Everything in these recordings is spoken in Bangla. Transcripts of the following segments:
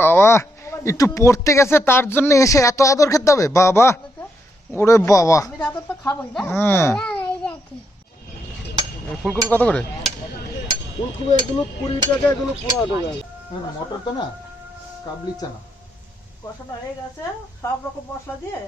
বাবা একটু পড়তে গেছে তার জন্য এসে এত আদর খেতে হবে। বাবা ওরে বাবা। আমি রাতের তো খাবোই না হ্যাঁ ফুলকপি কত করে? ফুলকপি এগুলো কুড়ি টাকা এগুলো পনেরো টাকা। মটর তো না কাবলি চানা। কষানো হয়ে গেছে সব রকম মশলা দিয়ে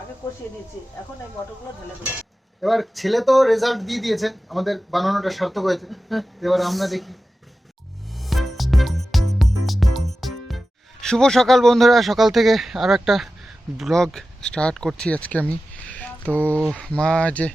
আগে কষিয়ে নিয়েছি। এখন এই মটরগুলো ঢেলে দেবো। এবার ছেলে তো রেজাল্ট দিয়ে দিয়েছে আমাদের বানানোটা সার্থক হয়েছে। এবার আমরা দেখি। শুভ সকাল বন্ধুরা, সকাল থেকে আরও একটা ব্লগ স্টার্ট করছি আজকে আমি। তো মা যে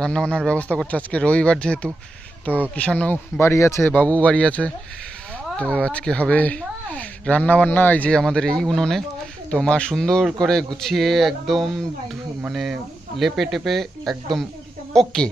রান্নাবান্নার ব্যবস্থা করছে আজকে রবিবার যেহেতু, তো কিষাণু বাড়ি আছে বাবু বাড়ি আছে। তো আজকে হবে রান্নাবান্না, এই যে আমাদের এই উনুনে। তো মা সুন্দর করে গুছিয়ে একদম মানে লেপে টেপে একদম ওকে।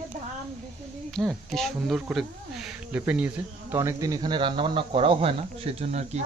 হ্যাঁ কি সুন্দর করে লেপে নিয়েছে। তো অনেকদিন এখানে রান্নাবান্না করাও হয় না সেই জন্য আর কি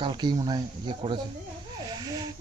কালকেই মনে হয় ইয়ে করেছে।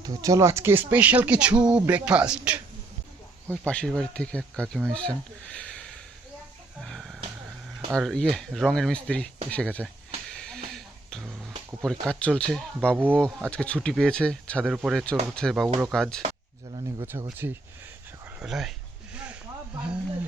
তো চলো আজকে স্পেশাল কিছু ব্রেকফাস্ট ওই পাশের বাড়ি থেকে এক কাকিমা এসছেন। আর ইয়ে রঙের মিস্ত্রি এসে গেছে। তো উপরে কাজ চলছে। বাবুও আজকে ছুটি পেয়েছে। ছাদের উপরে চলছে বাবুরও কাজ। জ্বালানি গোছাগুছি সকালবেলায়। হ্যাঁ।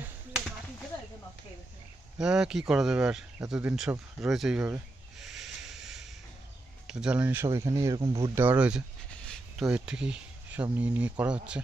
হ্যাঁ কি করা যাবে আর? এতদিন সব রয়েছে এইভাবে। তো জ্বালানি সব এখানেই এরকম ভুট দেওয়া রয়েছে। তো এর থেকেই সব নিয়ে নিয়ে করা হচ্ছে।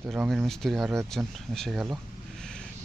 তো রঙের মিস্ত্রি আরও একজন এসে গেল।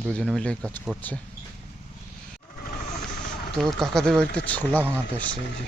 দুজনে মিলে কাজ করছে। তো কাকাদের বাড়িতে ছোলা ভাঙাতে এসছে, এই যে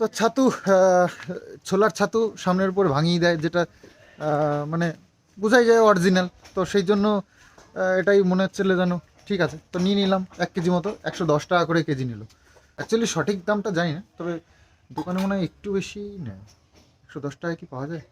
তো ছাতু ছোলার ছাতু সামনের উপর ভাঙিয়ে দেয়, যেটা মানে বোঝাই যায় অরিজিনাল তো সেই জন্য এটাই মনে হচ্ছিল যেন ঠিক আছে। তো নিয়ে নিলাম এক কেজি মতো, একশো দশ টাকা করে কেজি নিল। অ্যাকচুয়ালি সঠিক দামটা জানি না, তবে দোকানে মনে হয় একটু বেশি নেয়। একশো দশ টাকা কি পাওয়া যায়?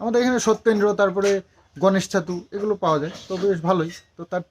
আমাদের এখানে সত্যেন্দ্র, তারপরে গণেশ ছাতু, এগুলো পাওয়া যায়। তো বেশ ভালোই। তো তার,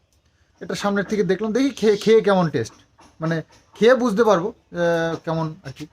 এটা সামনের থেকে দেখলাম, দেখি খেয়ে খেয়ে কেমন টেস্ট মানে খেয়ে বুঝতে পারব কেমন আর কি।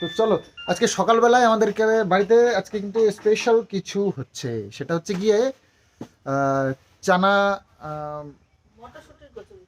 তো চলো আজকে সকালবেলায় আমাদেরকে বাড়িতে আজকে কিন্তু স্পেশাল কিছু হচ্ছে। সেটা হচ্ছে গিয়ে চানা মটরশুটির কচুরি।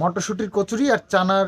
মটরশুঁটির কচুরি আর চানার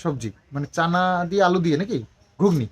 সবজি। মানে চানা দিয়ে আলু দিয়ে নাকি? ঘুগনি।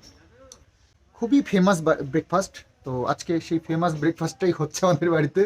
খুবই ফেমাস ব্রেকফাস্ট তো আজকে সেই ফেমাস ব্রেকফাস্টটাই হচ্ছে আমাদের বাড়িতে।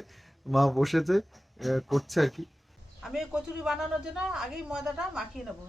মা বসেছে করছে আর কি। আমি কচুরি বানানোর জন্য আগেই ময়দাটা মাখিয়ে নেব।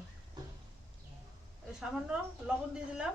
সামান্য লবণ দিয়ে দিলাম।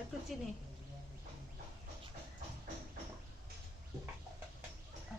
একটু চিনি।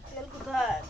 তেল কোথায়?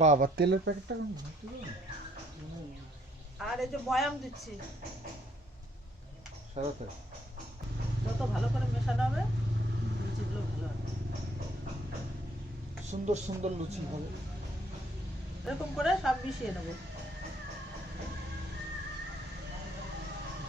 বাবা তেলের প্যাকেটটা আর এই যে বয়াম দিচ্ছি। সারাতে যত ভালো করে মেশানো হবে লুচিগুলো ভালো হবে। সুন্দর সুন্দর লুচি হবে। এরকম করে সব মিশিয়ে নেব।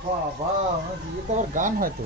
বাবা আবার গান হয় তো।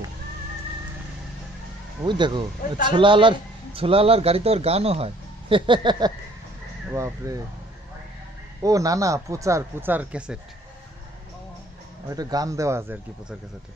ওই দেখো ওই তালে ছোলা ছোলা গাড়িতে ওর গানও হয়। বাপরে। ও না না প্রচার প্রচার ক্যাসেট। হয়তো গান দেওয়া আছে আর কি প্রচার ক্যাসেটে।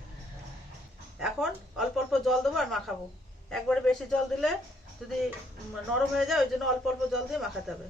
এখন অল্প অল্প জল দেবো আর মাখাবো। একবারে বেশি জল দিলে যদি নরম হয়ে যায় ওই জন্য অল্প অল্প জল দিয়ে মাখাতে হবে।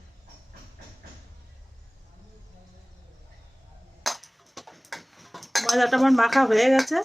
ময়দাটা আমার মাখা হয়ে গেছে।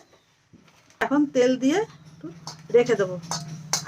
এখন তেল দিয়ে একটু রেখে দেবো।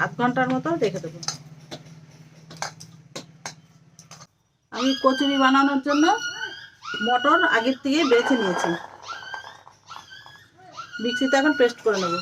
আধ ঘণ্টার মতো রেখে দেবো। আমি কচুরি বানানোর জন্য মটর আগের থেকে বেছে নিয়েছি। মিক্সিতে এখন পেস্ট করে নেব।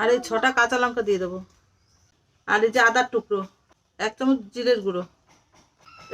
আর এই ছটা কাঁচা লঙ্কা দিয়ে দেবো। আর এই যে আদার টুকরো, এক চামচ জিরের গুঁড়ো।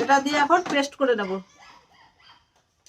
এটা দিয়ে এখন পেস্ট করে নেব।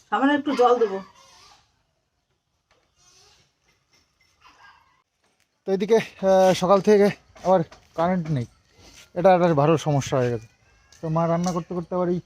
সামান্য একটু জল দেবো। তো এদিকে সকাল থেকে আবার কারেন্ট নেই। এটা একটা ভালো সমস্যা হয়ে গেছে। তো মা রান্না করতে করতে আবার এই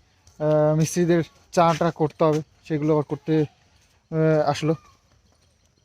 মিস্ত্রিদের চাটা করতে হবে, সেগুলো আবার করতে আসলো।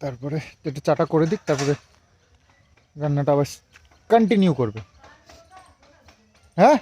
তারপরে একটু চাটা করে দিক, তারপরে রান্নাটা আবার কন্টিনিউ করবে। হ্যাঁ?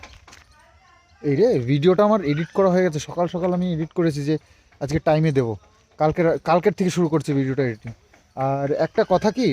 এই রে ভিডিওটা আমার এডিট করা হয়ে গেছে। সকাল সকাল আমি এডিট করেছি যে আজকে টাইমে দেবো। কালকের কালকের থেকে শুরু করছি ভিডিওটা এডিটিং আর একটা কথা কি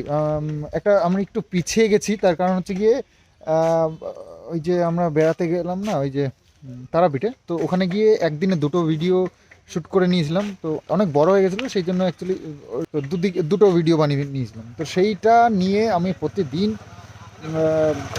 একটা আমরা একটু পিছিয়ে গেছি, তার কারণ হচ্ছে গিয়ে ওই যে আমরা বেড়াতে গেলাম না, ওই যে তারাপীঠে। তো ওখানে গিয়ে একদিনে দুটো ভিডিও শ্যুট করে নিয়েছিলাম। তো অনেক বড় হয়ে গেছিল, সেই জন্য অ্যাকচুয়ালি দুদিকে, দুটো ভিডিও বানিয়ে নিয়েছিলাম। তো সেইটা নিয়ে আমি প্রতিদিন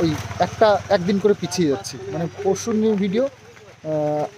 ওই একটা, একদিন করে পিছিয়ে যাচ্ছি। মানে পরশুর নিয়ে ভিডিও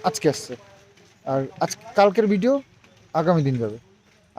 আজকে আসছে। আর আজ কালকের ভিডিও আগামী দিন যাবে।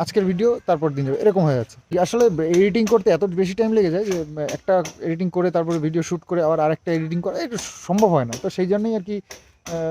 আজকের ভিডিও তারপর দিন যাবে। এরকম হয়ে যাচ্ছে। আসলে এডিটিং করতে এত বেশি টাইম লেগে যায় যে, একটা এডিটিং করে, তারপরে ভিডিও শ্যুট করে, আবার আরেকটা এডিটিং করা একটু সম্ভব হয় না। তো সেই জন্যই আর কি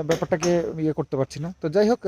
ব্যাপারটাকে ইয়ে করতে পারছি না। তো যাই হোক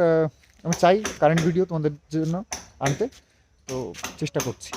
আমি চাই কারেন্ট ভিডিও তোমাদের জন্য আনতে। তো চেষ্টা করছি।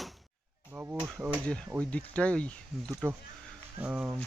বাবুর ওই যে, ওই দিকটায় ওই দুটো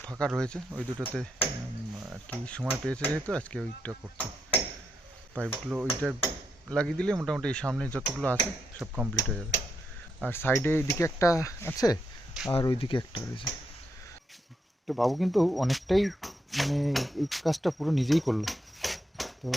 ফাঁকা রয়েছে। ওই দুটোতে আর কি সময় পেয়েছে যেহেতু, আজকে ওইটা করছে পাইপগুলো ওইটা লাগিয়ে দিলে মোটামুটি এই সামনে যতগুলো আছে সব কমপ্লিট হয়ে যাবে। আর সাইডে এইদিকে একটা আছে, আর ওইদিকে একটা রয়েছে। তো বাবু কিন্তু অনেকটাই মানে এই কাজটা পুরো নিজেই করল। তো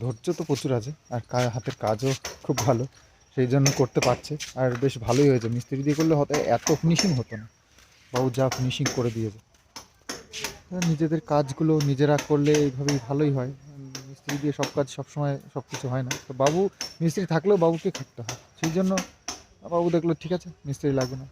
ধৈর্য তো প্রচুর আছে, আর হাতের কাজও খুব ভালো, সেই জন্য করতে পারছে। আর বেশ ভালোই হয়েছে, মিস্ত্রি দিয়ে করলে হয়তো এত ফিনিশিং হতো না। বাবু যা ফিনিশিং করে দিয়েছে। নিজেদের কাজগুলো নিজেরা করলে এইভাবেই ভালোই হয়। মিস্ত্রি দিয়ে সব কাজ সবসময় সব কিছু হয় না। তো বাবু মিস্ত্রি থাকলেও বাবুকে খাটতে হয়। সেই জন্য বাবু দেখল, ঠিক আছে, মিস্ত্রি লাগবে না।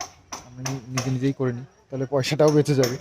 আমি নিজে নিজেই করে নিই, তাহলে পয়সাটাও বেঁচে যাবে।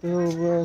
তো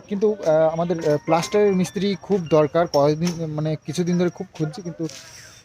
কিন্তু আমাদের প্লাস্টারের মিস্ত্রি খুব দরকার। কয়েকদিন মানে কিছুদিন ধরে খুব খুঁজছি, কিন্তু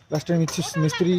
প্লাস্টারের মিস্ত্রি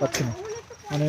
পাচ্ছি না। মানে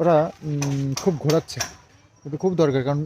ওরা খুব ঘোরাচ্ছে। কিন্তু খুব দরকার, কারণ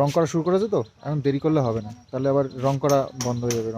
রং করা শুরু করেছে তো, এখন দেরি করলে হবে না। তাহলে আবার রং করা বন্ধ হয়ে যাবে।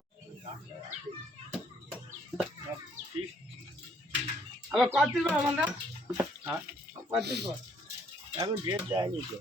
আবার কতদিন পর আমরা হ্যাঁ? কতদিন পর? এখন ডেট দেয়নি তো।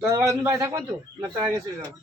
দশ বারো দিন বাড়ি থাকবেন তো? না তার আগে চলে যাবেন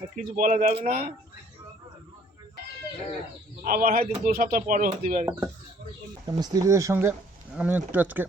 আর কিছু বলা যাবে না। আবার হয়তো দু সপ্তাহ পরে হতে পারে। তো মিস্ত্রিদের সঙ্গে আমি একটু আজকে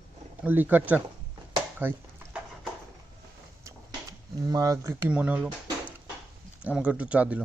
লিকার চা খাই। মা আজকে কী মনে হলো? আমাকে একটু চা দিল।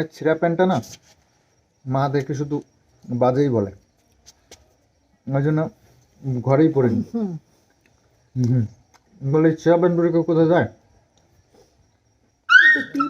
আমার এই ছিঁড়া প্যান্টটা না মা দেখে শুধু বাজেই বলে। ওই জন্য ঘরেই পরে নি হুম। বলে ছিঁড়া প্যান্ট পরে কেউ কোথায় যায়?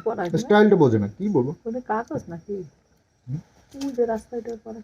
পড়া স্টাইলটা বোঝে না কি বলব? কাগজ নাকি? পড়া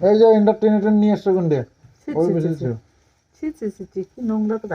এই যে নিয়ে এসছে কোন দিয়ে ওই বেশি ছি, ছি। ছি ছি ছি ছি কি নোংরা তো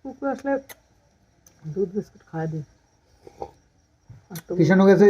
কুকুর আসলে দুধ বিস্কুট খাওয়া দিই কিষানও গেছে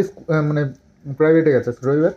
মানে প্রাইভেটে গেছে রবিবার?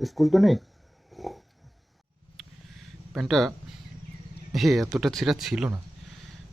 স্কুল তো নেই? প্যান্টটা হে এতটা ছিঁড়া ছিল না।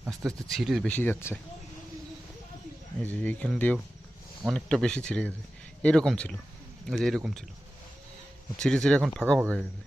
আস্তে আস্তে ছিঁড়ে বেশি যাচ্ছে। এই যে এইখান দিয়েও অনেকটা বেশি ছিঁড়ে গেছে। এরকম ছিল। এই যে এরকম ছিল। ছিঁড়ে ছিঁড়ে এখন ফাঁকা ফাঁকা হয়ে গেছে।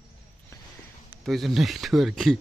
তো এই জন্য একটু আর কি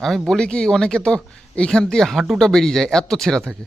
আমি বলি কি অনেকে তো এইখান দিয়ে হাঁটুটা বেরিয়ে যায় এত ছেঁড়া থাকে।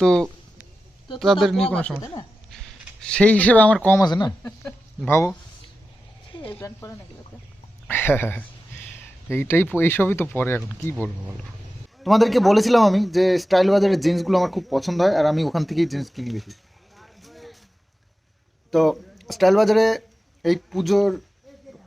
তো তাদের নিয়ে কোনো সমস্যা সেই হিসেবে আমার কম আছে না? ভাবো। এইটাই এইসবই তো পরে এখন কি বলব বলো। তোমাদেরকে বলেছিলাম আমি যে স্টাইল বাজারের জিন্সগুলো আমার খুব পছন্দ হয় আর আমি ওখান থেকেই জিন্স কিনি বেশি। তো স্টাইল বাজারে এই পুজোর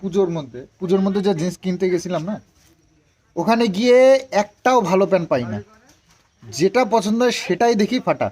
পুজোর মধ্যে পুজোর মধ্যে যে জিন্স কিনতে গেছিলাম না ওখানে গিয়ে একটাও ভালো প্যান্ট পাই না। যেটা পছন্দ হয় সেটাই দেখি ফাটা।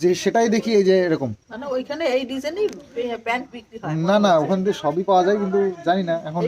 যে সেটাই দেখি এই যে এরকম। মানে ওইখানে এই ডিজাইনই প্যান্ট বিক্রি হয়। না না ওখান থেকে সবই পাওয়া যায় কিন্তু জানি না। এখন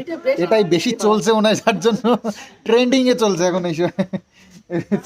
এটাই বেশি চলছে মনে হয় যার জন্য ট্রেন্ডিং এ চলছে এখন এইসব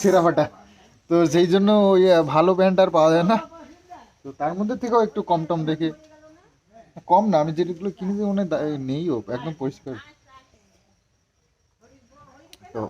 ছেঁড়া ফাটা তো সেই জন্য ওই ভালো প্যান্ট আর পাওয়া যায় না। তো তার মধ্যে থেকেও একটু কম টম দেখে। কম না আমি যেগুলো কিনেছি মনে নেইও একদম পরিষ্কার। তো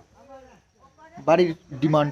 বাড়ির ডিমান্ড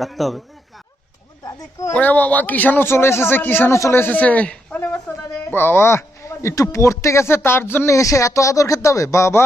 রাখতে হবে। ওরে বাবা কিষাণু চলে এসেছে কিষাণু চলে এসেছে। বাবা একটু পড়তে গেছে তার জন্য এসে এত আদর খেতে হবে। বাবা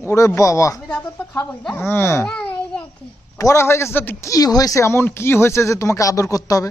ওরে বাবা। আমি রাতের তো খাবোই না হ্যাঁ। পড়া হয়ে গেছে কি হয়েছে এমন কি হয়েছে যে তোমাকে আদর করতে হবে?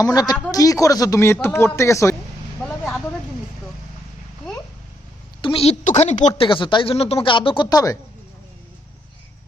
এমন একটা কি করেছ তুমি? একটু পড়তে গেছো। আদরের তুমি একটুখানি পড়তে গেছো তাই জন্য তোমাকে আদর করতে হবে?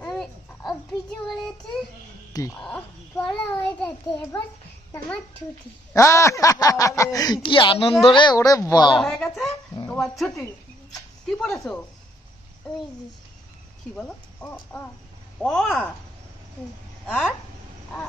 আমি পিছু বলেছে কি? আনন্দ রে ওরে বলা হয়ে গেছে তোমার ছুটি। কি পড়েছো? কি বলো? ও ও। ও আ। আর? আ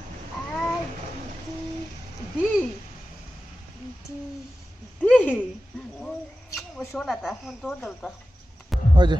আর ডি। ডি। ডি। ওই যে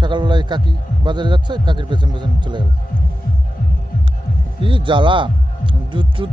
সকালবেলায় কাকি বাজারে যাচ্ছে কাকির পেছন পেছন চলে গেল। কি জ্বালা দুধ টুধ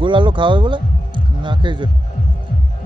গোলালো খাওয়াবে বলে না খেয়ে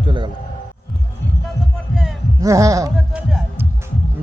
চলে গেল। হ্যাঁ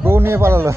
বউ নিয়ে পালালো।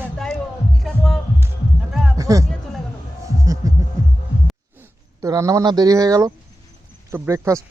তো রান্নাবান্না দেরি হয়ে গেল তো ব্রেকফাস্ট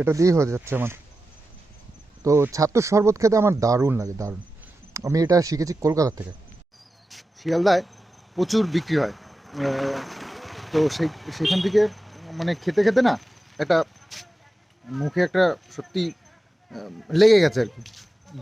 এটা দিয়েই হয়ে যাচ্ছে আমার। তো ছাতুর শরবত খেতে আমার দারুণ লাগে, দারুণ। আমি এটা শিখেছি কলকাতা থেকে। শিয়ালদায় প্রচুর বিক্রি হয়। তো সেই, সেখান থেকে মানে খেতে খেতে না একটা মুখে একটা সত্যি লেগে গেছে আর কি।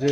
যে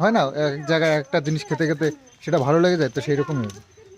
হয় না, এক জায়গায় একটা জিনিস খেতে খেতে সেটা ভালো লেগে যায়, তো সেই রকমই।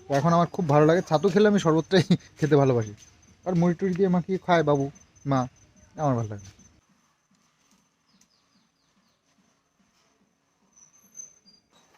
তো এখন আমার খুব ভালো লাগে। ছাতু খেলে আমি শরবতটাই খেতে ভালোবাসি। আর মুড়ি টুড়ি দিয়ে মাখিয়ে খায় বাবু? মা, আমার ভালো লাগে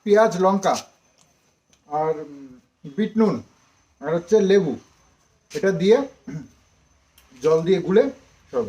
পেঁয়াজ লঙ্কা আর বিট নুন আর হচ্ছে লেবু। এটা দিয়ে জল দিয়ে গুলে সব।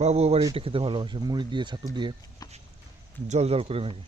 বাবু আবার এটা খেতে ভালোবাসে মুড়ি দিয়ে ছাতু দিয়ে জল জল করে মেখে।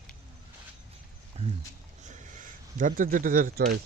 যার যেটা যার চয়েস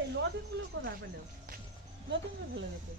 এই নদীগুলো কোথায় পেলে নদীগুলো ফেলে গেছে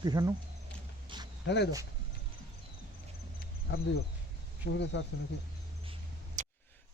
কিষানু? ঢালাই দাও। আপ দিও সুবিধা চাচ্ছে নাকি?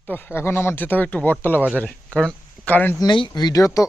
তো এখন আমার যেতে হবে একটু বটতলা বাজারে। কারণ কারেন্ট নেই ভিডিও তো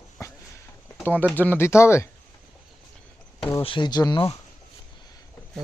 তোমাদের জন্য দিতে হবে। তো সেই জন্য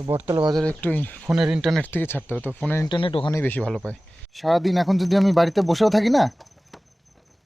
বটতলা বাজারে একটু ফোনের ইন্টারনেট থেকে ছাড়তে হবে। তো ফোনের ইন্টারনেট ওখানেই বেশি ভালো পায়। সারাদিন এখন যদি আমি বাড়িতে বসেও থাকি না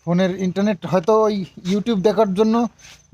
ফোনের ইন্টারনেট হয়তো ওই ইউটিউব দেখার জন্য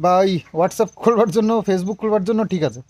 বা ওই হোয়াটসঅ্যাপ খোলবার জন্য ফেসবুক খোলবার জন্য ঠিক আছে।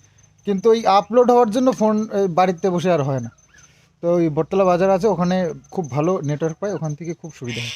কিন্তু ওই আপলোড হওয়ার জন্য ফোন বাড়িতে বসে আর হয় না। তো ওই বটতলা বাজার আছে ওখানে খুব ভালো নেটওয়ার্ক পায় ওখান থেকে খুব সুবিধা হয়।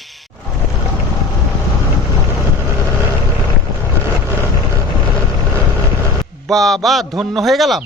বাবা ধন্য হয়ে গেলাম।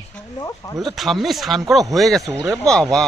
বলতো ঠাম্মি স্নান করা হয়ে গেছে ওরে বাবা।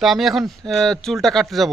তো আমি এখন চুলটা কাটতে যাব।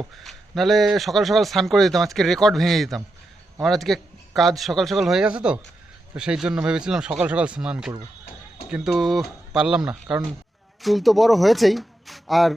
নাহলে সকাল সকাল স্নান করে দিতাম, আজকে রেকর্ড ভেঙে দিতাম। আমার আজকে কাজ সকাল সকাল হয়ে গেছে তো তো সেই জন্য ভেবেছিলাম সকাল সকাল স্নান করব। কিন্তু পারলাম না, কারণ চুল তো বড় হয়েছেই, আর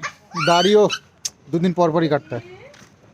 দাড়িও দুদিন পর পরই কাটতে হয়।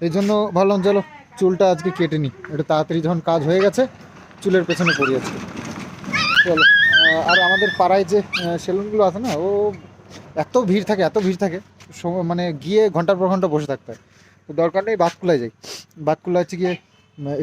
এই জন্য ভাবলাম, চলো চুলটা আজকে কেটে নিই। এটা তাড়াতাড়ি যখন কাজ হয়ে গেছে, চুলের পেছনে পড়ি আজকে। চলো আর আমাদের পাড়ায় যে সেলুনগুলো আছে না, ও এত ভিড় থাকে, এত ভিড় থাকে মানে গিয়ে ঘণ্টার পর ঘণ্টা বসে থাকতে হয়। তো দরকার নেই বাতকুলায় যাই। বাতকুলা হচ্ছে গিয়ে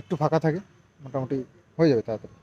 একটু ফাঁকা থাকে মোটামুটি হয়ে যাবে তাড়াতাড়ি।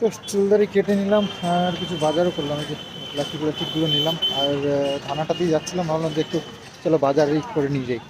তো চুলদারি কেটে নিলাম আর কিছু বাজারও করলাম এই যে প্লাস্টিক প্লাস্টিকগুলো নিলাম আর আহ, থানাটা দিয়ে যাচ্ছিলাম ভাবলাম যে একটু চলো বাজারেই করে নিয়ে যাই।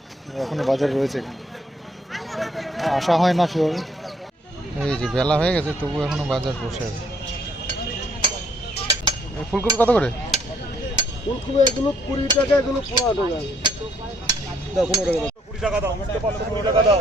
এখনও বাজার রয়েছে এখানে। আসা হয় না সেভাবে এই যে বেলা হয়ে গেছে তবু এখনও বাজার বসে আছে। ফুলকপি কত করে? ফুলকপি এগুলো কুড়ি টাকা এগুলো পনেরো টাকা। দাও পনেরো টাকা কুড়ি টাকা দাও কুড়ি টাকা দাও।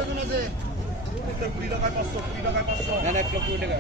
কুড়ি টাকায় পাঁচশো কুড়ি টাকায় পাঁচশো। এক কুড়ি টাকা।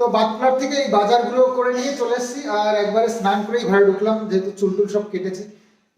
তো বাতকুলার থেকে এই বাজারগুলো করে নিয়ে চলে এসেছি, আর একবারে স্নান করেই ঘরে ঢুকলাম, যেহেতু চুল টুল সব কেটেছি।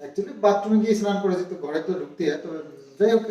অ্যাকচুয়ালি বাথরুমে গিয়ে স্নান করেছি, তো ঘরে তো ঢুকতে হয়। তো যাই হোক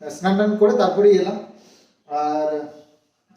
স্নান টান করে তারপরেই এলাম। আর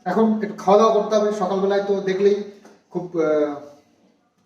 এখন একটু খাওয়া দাওয়া করতে হবে, সকালবেলায় তো দেখলেই খুব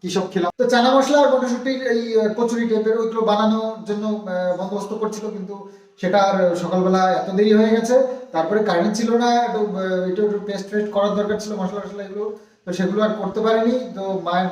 কি সব খেলাম তো চানা মশলা আর মটরশুটির এই কচুরি টাইপের ওইগুলো বানানোর জন্য বন্দোবস্ত করছিল, কিন্তু সেটা আর সকালবেলা এত দেরি হয়ে গেছে। তারপরে কারেন্ট ছিল না, একটু একটু একটু পেস্ট ফেস্ট করার দরকার ছিল মশলা টশলা এগুলো। তো সেগুলো আর করতে পারিনি। তো মায়ের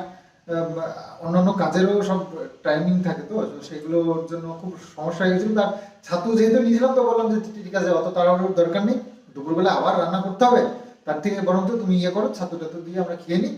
অন্যান্য কাজেরও সব টাইমিং থাকে তো তো সেগুলোর জন্য খুব সমস্যা হয়ে গেছিল। তার ছাতু যেহেতু নিয়েছিলাম, তো বললাম যে ঠিক আছে অত তাড়াহুড়োর দরকার নেই। দুপুরবেলা আবার রান্না করতে হবে। তার থেকে বরং তো তুমি ইয়ে করো ছাতু টাতু দিয়ে আমরা খেয়ে নিই।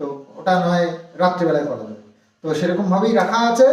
তো ওটা নয়, রাত্রিবেলায় করা যাবে তো সেরকম ভাবেই রাখা আছে।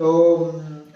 তো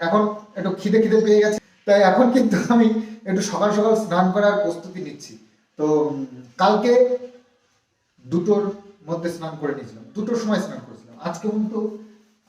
এখন একটু খিদে খিদে পেয়ে গেছে। তাই এখন কিন্তু আমি একটু সকাল সকাল স্নান করার প্রস্তুতি নিচ্ছি। তো কালকে দুটোর মধ্যে স্নান করে নিয়েছিলাম। দুটোর সময় স্নান করেছিলাম। আজকে কিন্তু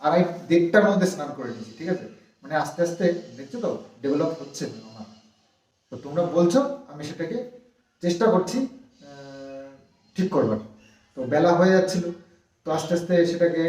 আড়াই, দেড়টার মধ্যে স্নান করে নিয়েছি, ঠিক আছে? মানে আস্তে আস্তে, দেখছ তো ডেভেলপ হচ্ছে আমার। তো তোমরা বলছো, আমি সেটাকে চেষ্টা করছি ঠিক করবার। তো বেলা হয়ে যাচ্ছিল। তো আস্তে আস্তে সেটাকে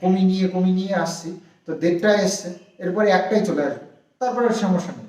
কমিয়ে নিয়ে কমিয়ে নিয়ে আসছি। তো দেড়টায় এসছে। এরপরে একটাই চলে আসবে তারপরে সমস্যা নেই।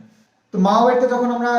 তো মা বাড়িতে যখন আমরা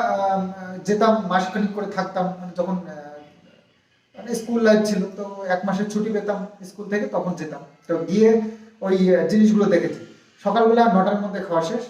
যেতাম মাসখানিক করে থাকতাম মানে যখন মানে স্কুল লাইফ ছিল, তো এক মাসের ছুটি পেতাম স্কুল থেকে, তখন যেতাম। তো গিয়ে ওই জিনিসগুলো দেখেছি। সকালবেলা নটার মধ্যে খাওয়া শেষ,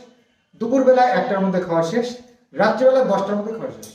দুপুরবেলা একটার মধ্যে খাওয়া শেষ, রাত্রিবেলা দশটার মধ্যে খাওয়া শেষ।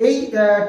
এই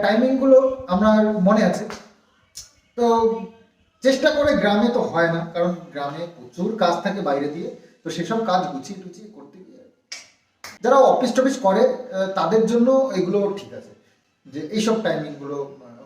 টাইমিংগুলো আমার মনে আছে। তো চেষ্টা করে গ্রামে তো হয় না, কারণ গ্রামে প্রচুর কাজ থাকে বাইরে দিয়ে, তো সেসব কাজ গুছিয়ে টুচিয়ে করতে গিয়ে যারা অফিস টফিস করে তাদের জন্য এগুলো ঠিক আছে, যে এইসব টাইমিংগুলো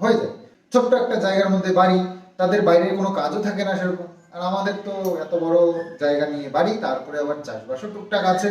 হয়ে যায়। ছোট্ট একটা জায়গার মধ্যে বাড়ি, তাদের বাইরে কোনো কাজও থাকে না সেরকম। আর আমাদের তো এত বড় জায়গা নিয়ে বাড়ি, তারপরে আবার চাষবাসও টুকটাক আছে,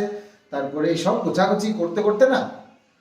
তারপরে এইসব গোছাগুছি করতে করতে না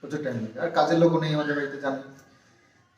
প্রচুর টাইম লাগে আর কাজের লোকও নেই আমাদের বাড়িতে জানি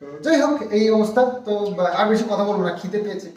তো যাই হোক এই অবস্থা। তো আর বেশি কথা বলব না খিদে পেয়েছে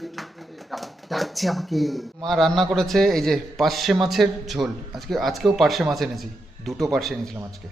ডাকছে আমাকে। মা রান্না করেছে এই যে পার্শে মাছের ঝোল। আজকে আজকেও পার্শে মাছ এনেছি। দুটো পার্শে এনেছিলাম আজকে।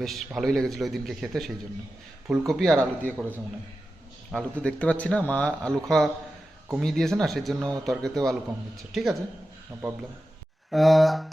বেশ ভালোই লেগেছিল ওই দিনকে খেতে সেই জন্য। ফুলকপি আর আলু দিয়ে করেছে মনে হয়। আলু তো দেখতে পাচ্ছি না মা আলু খাওয়া কমিয়ে দিয়েছে না সেই জন্য তরকারিতেও আলু কম দিচ্ছে। ঠিক আছে নো প্রবলেম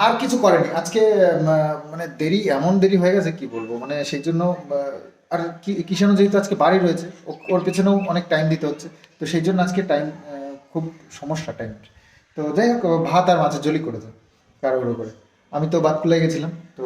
আর কিছু করেনি। আজকে মানে দেরি এমন দেরি হয়ে গেছে কি বলব? মানে সেই জন্য আর কি কিষাণু যেহেতু আজকে বাড়ি রয়েছে ওর পেছনেও অনেক টাইম দিতে হচ্ছে, তো সেই জন্য আজকে টাইম খুব সমস্যা টাইম তো যাই হোক ভাত আর মাছের ঝোলই করেছে কারও করে। আমি তো বাতকুলা গেছিলাম, তো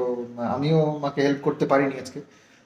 আমিও মাকে হেল্প করতে পারিনি আজকে।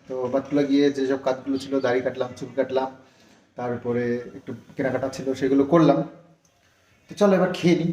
তো বাতকুলা গিয়ে যেসব কাজগুলো ছিল, দাড়ি কাটলাম, চুল কাটলাম, তারপরে একটু কেনাকাটা ছিল, সেগুলো করলাম। তো চলো এবার খেয়ে নিই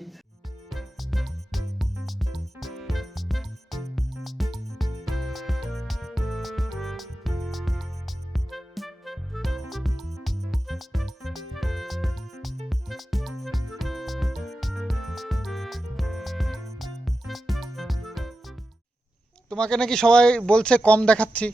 তোমাকে নাকি সবাই বলছে কম দেখাচ্ছি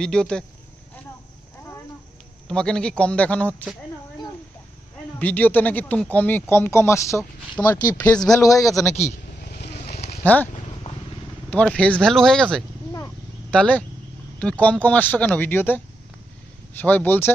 ভিডিওতে? তোমাকে নাকি কম দেখানো হচ্ছে? ভিডিওতে নাকি তুমি কমই কম কম আসছো? তোমার কি ফেস ভ্যালু হয়ে গেছে নাকি? হ্যাঁ? তোমার ফেস ভ্যালু হয়ে গেছে? তাহলে তুমি কম কম আসছো কেন ভিডিওতে? সবাই বলছে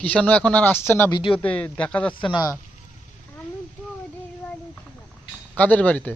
কিষাণু এখন আর আসছে না ভিডিওতে দেখা যাচ্ছে না। কাদের বাড়িতে?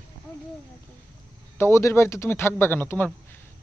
তা ওদের বাড়িতে তুমি থাকবে কেন? তোমার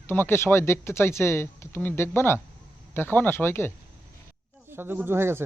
তোমাকে সবাই দেখতে চাইছে তো তুমি দেখবে না? দেখাবে না সবাইকে? সাজুগুজু হয়ে গেছে।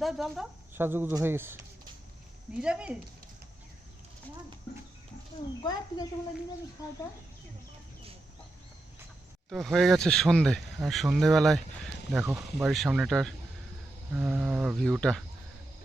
দাও জল দাও। সাজুগুজু হয়ে গেছে। তো হয়ে গেছে সন্ধে। আর সন্ধেবেলায় দেখো বাড়ির সামনেটার ভিউটা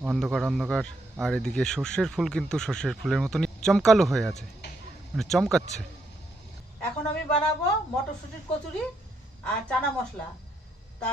অন্ধকার অন্ধকার। আর এদিকে সর্ষের ফুল কিন্তু সর্ষের ফুলের মতনই চমকালো হয়ে আছে। মানে চমকাচ্ছে। এখন আমি বানাবো মটরশুটির কচুরি আর চানা মশলা। তা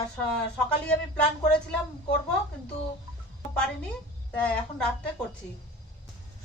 সকালেই আমি প্ল্যান করেছিলাম করব, কিন্তু পারিনি, তা এখন রাত্রে করছি।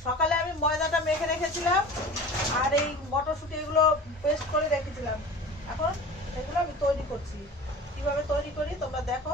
সকালে আমি ময়দাটা মেখে রেখেছিলাম আর এই মটরশুটি এগুলো পেস্ট করে রেখেছিলাম। এখন এগুলো আমি তৈরি করছি। কীভাবে তৈরি করি তোমরা দেখো।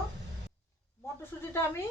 মটরশুটিটা আমি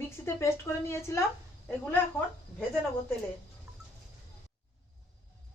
মিক্সিতে পেস্ট করে নিয়েছিলাম। এগুলো এখন ভেজে নেব তেলে।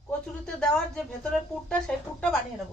কচুরিতে দেওয়ার যে ভেতরের পুরটা, সেই পুরটা বানিয়ে নেব।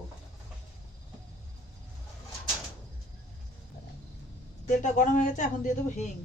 তেলটা গরম হয়ে গেছে, এখন দিয়ে দেবো হিং।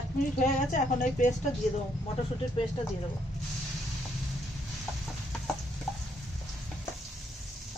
এক মিনিট হয়ে গেছে, এখন এই পেস্টটা দিয়ে দেবো, মটরশুটির পেস্টটা দিয়ে দেবো।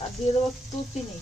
আর দিয়ে দেবো একটু চিনি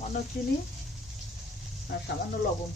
সামান্য চিনি আর সামান্য লবণ।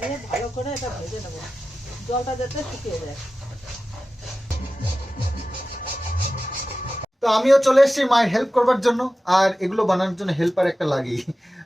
দিয়ে ভালো করে এটা ভেজে নেব। জলটা যাতে শুকিয়ে যায়। তো আমিও চলে এসেছি মায়ের হেল্প করবার জন্য আর এগুলো বানানোর জন্য হেল্পার একটা লাগি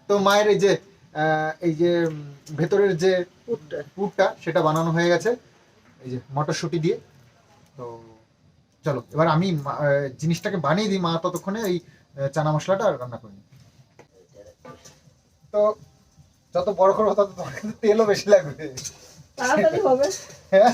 তো মায়ের এই যে এই যে ভেতরের যে পুরটা। পুরটা সেটা বানানো হয়ে গেছে। এই যে মটরশুঁটি দিয়ে। তো চলো এবার আমি জিনিসটাকে বানিয়ে দিই মা ততক্ষণে। এই চানা মশলাটা রান্না করি তো যত বড় করব তত তোমার কিন্তু তেলও বেশি লাগবে। হ্যাঁ?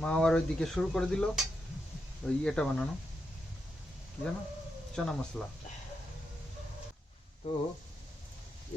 মা আবার ওই দিকে শুরু করে দিল। ওই ইয়েটা বানানো। কি জানো? চানা মশলা। তো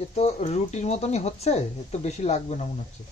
এ তো রুটির মতনই হচ্ছে এ তো বেশি লাগবে না মনে হচ্ছে।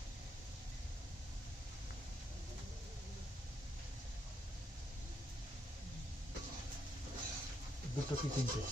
দুটো কি তিনটে?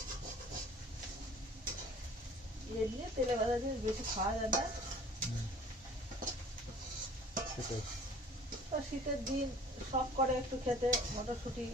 তেলে ভাজা জিনিস বেশি খাওয়া যায় না। সেটাই। শীতের দিন সব করে একটু খেতে মটরশুঁটি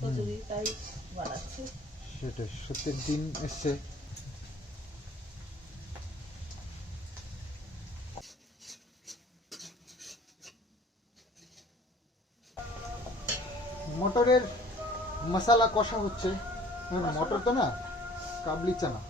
কচুরি তাই বানাচ্ছি। সেটাই সত্যির দিন এসছে মটরের মশলা কষা হচ্ছে। মটর তো না কাবলি চানা।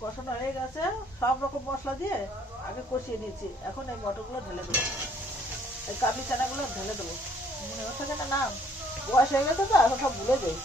কষানো হয়ে গেছে সব রকম মশলা দিয়ে আগে কষিয়ে নিয়েছি। এখন এই মটরগুলো ঢেলে দেবো। এই কাবলি চানাগুলো ঢেলে দেবো। মনে হচ্ছে যে না না বয়স হয়ে গেছে তো এখন সব ভুলে যাই।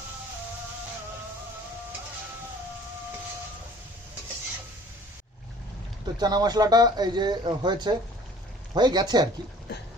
তো চানা মশলাটা এই যে হয়েছে হয়ে গেছে আর কি।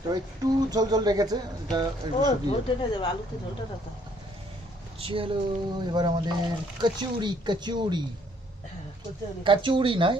তো একটু ঝোল ঝোল রেখেছে এটা যাবে। আলুতে ঝোলটা চলো এবার আমাদের কচুরি কচুরি। কচুরি। নয়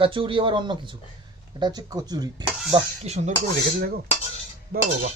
কাচুরি আবার অন্য কিছু। এটা হচ্ছে কচুরি। বাহ কি সুন্দর করে রেখেছে দেখো। বাহ বাহ বাহ।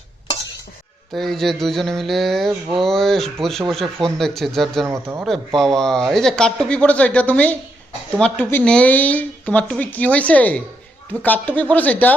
তো এই যে দুজনে মিলে বস বসে বসে ফোন দেখছে যার যার মতো ওরে বাবা এই যে কার টুপি পরেছো এটা তুমি? তোমার টুপি নেই। তোমার টুপি কি হয়েছে? তুমি কার টুপি পরেছো এটা?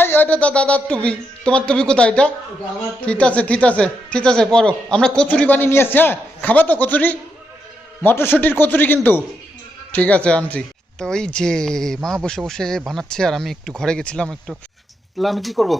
এই দা দাদার টুপি। তোমার টুপি কোথায় এটা? ঠিক আছে ঠিক আছে ঠিক আছে পড়ো। আমরা কচুরি বানিয়ে নিয়ে আসছি হ্যাঁ? খাবা তো কচুরি? মটরশুঁটির কচুরি কিন্তু। ঠিক আছে আনছি। তো ওই যে মা বসে বসে বানাচ্ছে আর আমি একটু ঘরে গেছিলাম একটু। তাহলে আমি কি করব?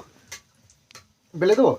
বেলে দেবো?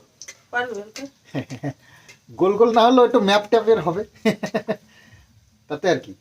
গোল গোল না হলেও একটু ম্যাপ ট্যাপের হবে। তাতে আর কি।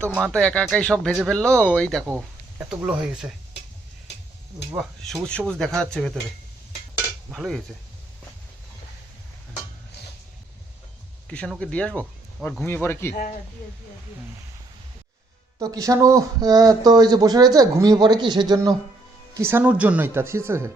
তো মা তো একা একাই সব ভেজে ফেলল। এই দেখো এতগুলো হয়ে গেছে। বাহ সবুজ সবুজ দেখা যাচ্ছে ভেতরে। ভালোই হয়েছে। কিষাণুকে দিয়ে আসব? আবার ঘুমিয়ে পড়ে কি? হ্যাঁ তো আহ, তো এই যে বসে রয়েছে ঘুমিয়ে পড়ে কি? সেই জন্য কিষাণুর জন্যই তা ঠিক আছে?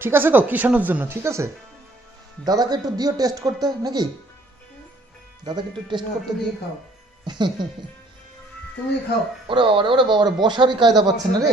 ঠিক আছে তো? কিষানুর জন্য ঠিক আছে? দাদাকে একটু দিও টেস্ট করতে নাকি? দাদাকে একটু টেস্ট করতে দিয়ে খাও। তুমি খাও। ওরে ওরে ওরে বাবারে বসারই কায়দা পাচ্ছে না রে।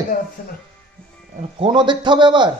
কোনো দেখতে হবে আবার?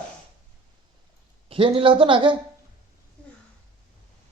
খেয়ে নিলে হতো না আগে?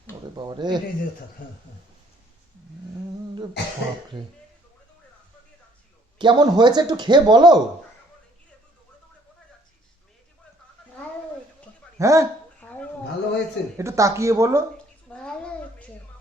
ওরে বাবারে। রে বাপরে। কেমন হয়েছে একটু খেয়ে বলো। হ্যাঁ? ভালো হয়েছে? একটু তাকিয়ে বলো।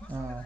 হ্যাঁ।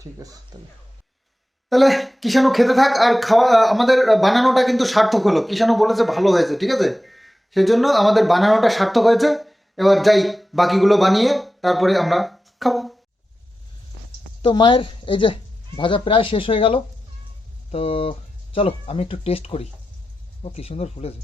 ঠিক আছে তাহলে। তাহলে কিষাণু খেতে থাক আর খাওয়া, আমাদের বানানোটা কিন্তু সার্থক হলো। কিষাণু বলেছে ভালো হয়েছে, ঠিক আছে? সেই জন্য আমাদের বানানোটা সার্থক হয়েছে। এবার যাই, বাকিগুলো বানিয়ে তারপরে আমরা খাব। তো মায়ের এই যে ভাজা প্রায় শেষ হয়ে গেল। তো চলো, আমি একটু টেস্ট করি। ও, কি সুন্দর ফুলেছে।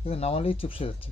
কিন্তু নামালেই চুপসে যাচ্ছে।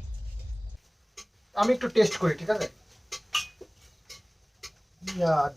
আমি একটু টেস্ট করি, ঠিক আছে?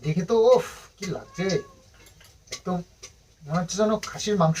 দেখে তো, ওফ, কি লাগছে। একদম মনে হচ্ছে যেন খাসির মাংস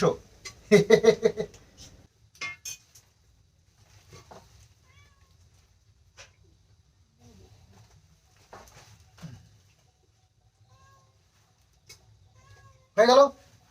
হয়ে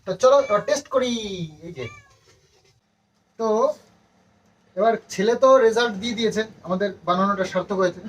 তো চলো টেস্ট করি এই তো এবার ছেলে তো রেজাল্ট দিয়ে দিয়েছে আমাদের বানানোটা সার্থক হয়েছে।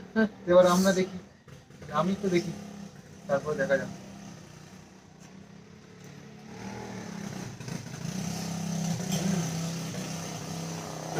এবার আমরা দেখি। আমি তো দেখি। তারপর দেখা যাক।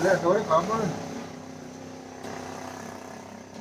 ছেলে একেবারে খাওয়া করে না।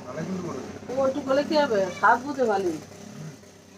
ভালো কিন্তু করে দেবে। ও একটু বলে কি হবে? স্বাদ বোঝে ভালো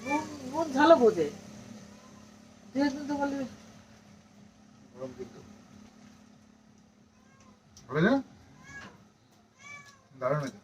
নুন নুন ঝালও বোঝে। বলি না? দারুণ হয়েছে।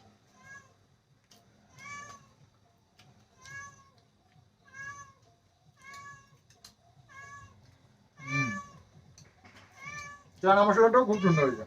চানা মশলাটাও খুব সুন্দর হয়েছে।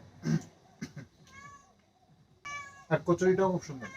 আর কচুরিটাও খুব সুন্দর।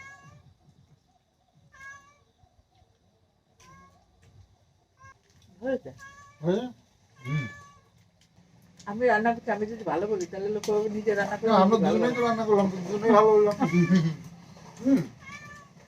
আমি রান্না করছি আমি যদি ভালো করি তাহলে লোক নিজে রান্না করে আমরা দুজনেই তো রান্না করলাম দুজনেই ভালো বললাম হুম।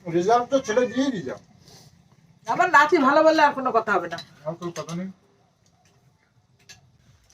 রেজাল্ট তো ছেলে দিয়েই দিলাম। আমার নাচি ভালো বললে আর কোনো কথা হবে না। আর কোনো কথা নেই।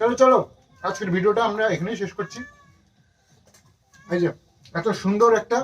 চলো চলো। আজকের ভিডিওটা আমরা এখানেই শেষ করছি। এই যে, এত সুন্দর একটা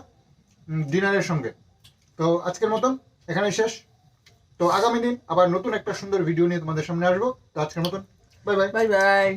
ডিনারের সঙ্গে। তো আজকের মতন এখানেই শেষ। তো আগামী দিন আবার নতুন একটা সুন্দর ভিডিও নিয়ে তোমাদের সামনে আসব। তো আজকের মতন বাই বাই বাই বাই